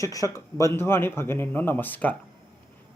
शिक्षक बंधू आणि भगिनींनो नमस्कार.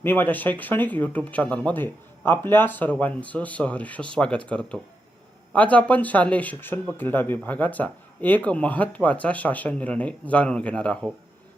मी माझ्या शैक्षणिक यूट्यूब चॅनलमध्ये आपल्या सर्वांचं सहर्ष स्वागत करतो. आज आपण शालेय शिक्षण व क्रीडा विभागाचा एक महत्त्वाचा शासन निर्णय जाणून घेणार आहोत.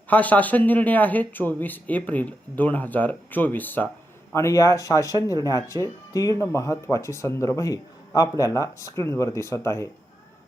हा शासन निर्णय आहे चोवीस एप्रिल दोन हजार चोवीसचा आणि या शासन निर्णयाचे तीन महत्त्वाचे संदर्भही आपल्याला स्क्रीनवर दिसत आहे.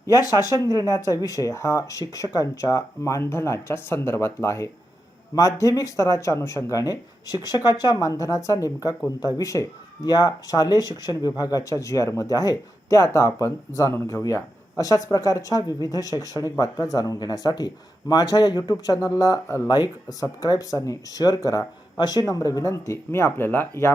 या शासन निर्णयाचा विषय हा शिक्षकांच्या मानधनाच्या संदर्भातला आहे. माध्यमिक स्तराच्या अनुषंगाने शिक्षकाच्या मानधनाचा नेमका कोणता विषय या शालेय शिक्षण विभागाच्या जी आरमध्ये आहे ते आता आपण जाणून घेऊया. अशाच प्रकारच्या विविध शैक्षणिक बातम्या जाणून घेण्यासाठी माझ्या या यूट्यूब चॅनलला लाईक सबस्क्राईब्स आणि शेअर करा अशी नम्र विनंती मी आपल्याला या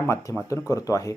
माध्यमातून करतो आहे.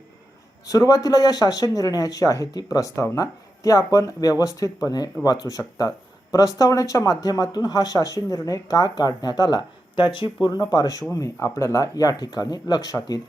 सुरुवातीला या शासन निर्णयाची आहे ती प्रस्तावना ती आपण व्यवस्थितपणे वाचू शकता. प्रस्तावनेच्या माध्यमातून हा शासन निर्णय का काढण्यात आला त्याची पूर्ण पार्श्वभूमी आपल्याला या ठिकाणी लक्षात येईल.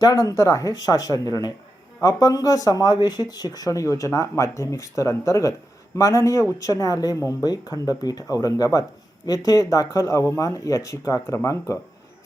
त्यानंतर आहे शासन निर्णय. अपंग समावेशित शिक्षण योजना माध्यमिक स्तर अंतर्गत माननीय उच्च न्यायालय मुंबई खंडपीठ औरंगाबाद येथे दाखल अवमान याचिका क्रमांक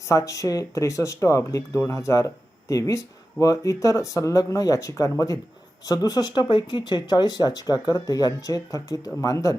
सातशे त्रेसष्ट अब्लिक दोन हजार तेवीस व इतर संलग्न याचिकांमधील सदुसष्टपैकी छेचाळीस याचिकाकर्ते यांचे थकीत मानधन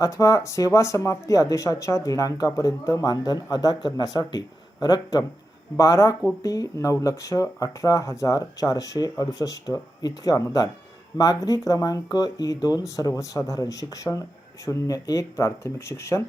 अथवा सेवा समाप्ती आदेशाच्या दिनांकापर्यंत मानधन अदा करण्यासाठी रक्कम बारा कोटी नऊ लक्ष अठरा हजार चारशे अडुसष्ट इतके अनुदान. मागणी क्रमांक ई दोन सर्वसाधारण शिक्षण शून्य एक प्राथमिक शिक्षण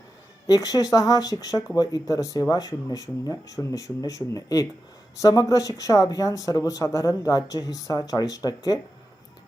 एकशे सहा शिक्षक व इतर सेवा शून्य शून्य शून्य शून्य शून्य एक. समग्र शिक्षा अभियान सर्वसाधारण राज्य हिस्सा चाळीस टक्के.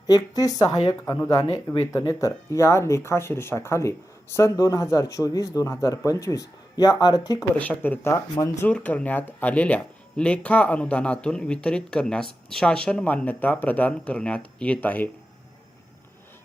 एकतीस सहाय्यक अनुदाने वेतनेतर. या लेखा शीर्षाखाली सन दोन हजार चोवीस दोन हजार पंचवीस या आर्थिक वर्षाकरिता मंजूर करण्यात आलेल्या लेखा अनुदानातून वितरित करण्यास शासन मान्यता प्रदान करण्यात येत आहे.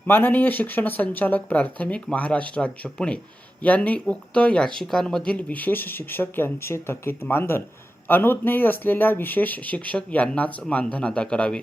माननीय शिक्षण संचालक प्राथमिक महाराष्ट्र राज्य पुणे यांनी उक्त याचिकांमधील विशेष शिक्षक यांचे थकीत मानधन अनुज्ञेय असलेल्या विशेष शिक्षक यांनाच मानधन अदा करावे.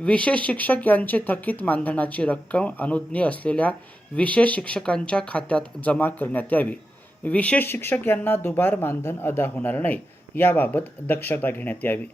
विशेष शिक्षक यांचे थकीत मानधनाची रक्कम अनुज्ञे असलेल्या विशेष शिक्षकांच्या खात्यात जमा करण्यात यावी. विशेष शिक्षक यांना दुबार मानधन अदा होणार नाही याबाबत दक्षता घेण्यात यावी.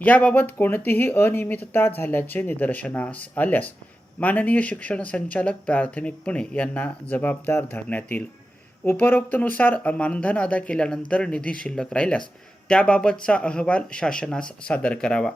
याबाबत कोणतीही अनियमितता झाल्याचे निदर्शनास आल्यास माननीय शिक्षण संचालक प्राथमिक पुणे यांना जबाबदार धरण्यात येईल. उपरोक्तनुसार मानधन अदा केल्यानंतर निधी शिल्लक राहिल्यास त्याबाबतचा अहवाल शासनास सादर करावा.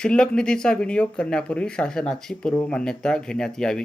शिल्लक निधीचा विनियोग करण्यापूर्वी शासनाची पूर्वमान्यता घेण्यात यावी.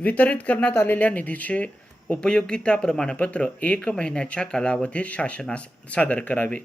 वितरित करण्यात आलेल्या निधीचे उपयोगिता प्रमाणपत्र एक महिन्याच्या कालावधीत शासनास सादर करावे.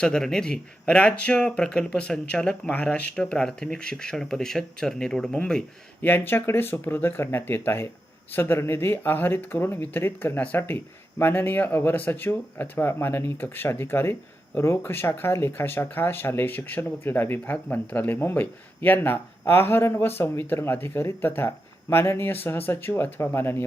सदर निधी राज्य प्रकल्प संचालक महाराष्ट्र प्राथमिक शिक्षण परिषद चर्नी रोड मुंबई यांच्याकडे सुपूर्द करण्यात येत आहे. सदर निधी आहरित करून वितरित करण्यासाठी माननीय अवर सचिव अथवा माननीय कक्षाधिकारी रोख शाखा लेखाशाखा शालेय शिक्षण व क्रीडा विभाग मंत्रालय मुंबई यांना आहरण व संवितरण अधिकारी तथा माननीय सहसचिव अथवा माननीय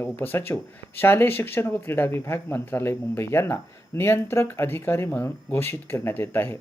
उपसचिव शालेय शिक्षण व क्रीडा विभाग मंत्रालय मुंबई यांना नियंत्रक अधिकारी म्हणून घोषित करण्यात येत आहे.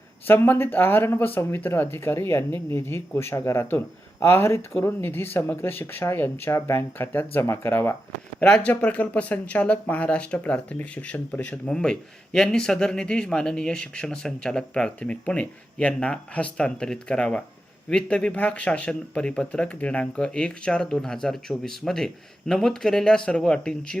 संबंधित आहरण व संवितरण अधिकारी यांनी निधी कोषागारातून आहरित करून निधी समग्र शिक्षा यांच्या बँक खात्यात जमा करावा. राज्य प्रकल्प संचालक महाराष्ट्र प्राथमिक शिक्षण परिषद मुंबई यांनी सदर निधी माननीय शिक्षण संचालक प्राथमिक पुणे यांना हस्तांतरित करावा. वित्त विभाग शासन परिपत्रक दिनांक एक चार दोन हजार चोवीसमध्ये नमूद केलेल्या सर्व अटींची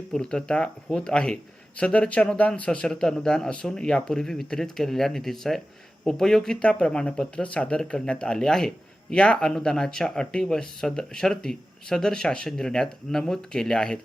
पूर्तता होत आहे. सदरचे अनुदान सशर्त अनुदान असून यापूर्वी वितरित केलेल्या निधीचे उपयोगिता प्रमाणपत्र सादर करण्यात आले आहे. या अनुदानाच्या अटी व सद शर्ती सदर शासन निर्णयात नमूद केल्या आहेत.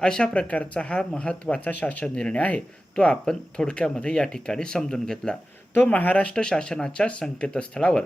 अशा प्रकारचा हा महत्त्वाचा शासन निर्णय आहे तो आपण थोडक्यामध्ये या ठिकाणी समजून घेतला. तो महाराष्ट्र शासनाच्या संकेतस्थळावर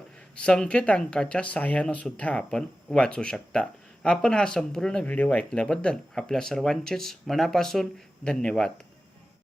संकेतांकाच्या सहाय्यानं सुद्धा आपण वाचू शकता. आपण हा संपूर्ण व्हिडिओ ऐकल्याबद्दल आपल्या सर्वांचेच मनापासून धन्यवाद.